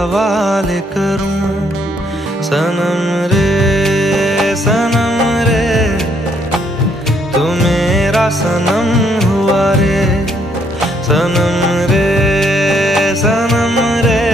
हवाले करूँ? सनम रे सनम रे, तू मेरा सनम हुआ रे। सनम रे सनम रे,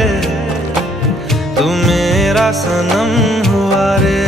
तू मेरा सनम हुआ रे।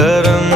करम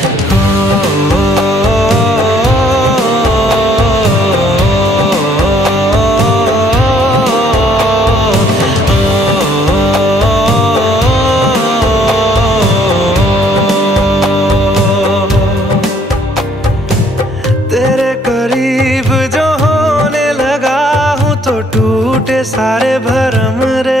सारे भरम रे।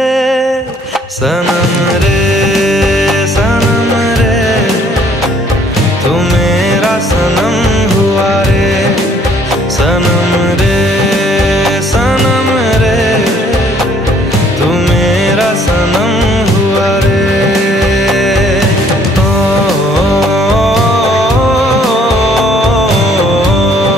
सनम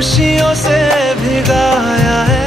खुशियों से भिगाया है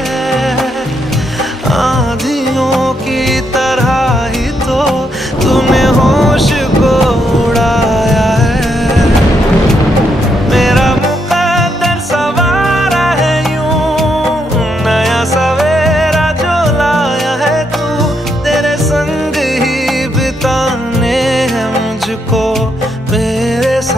आधियों की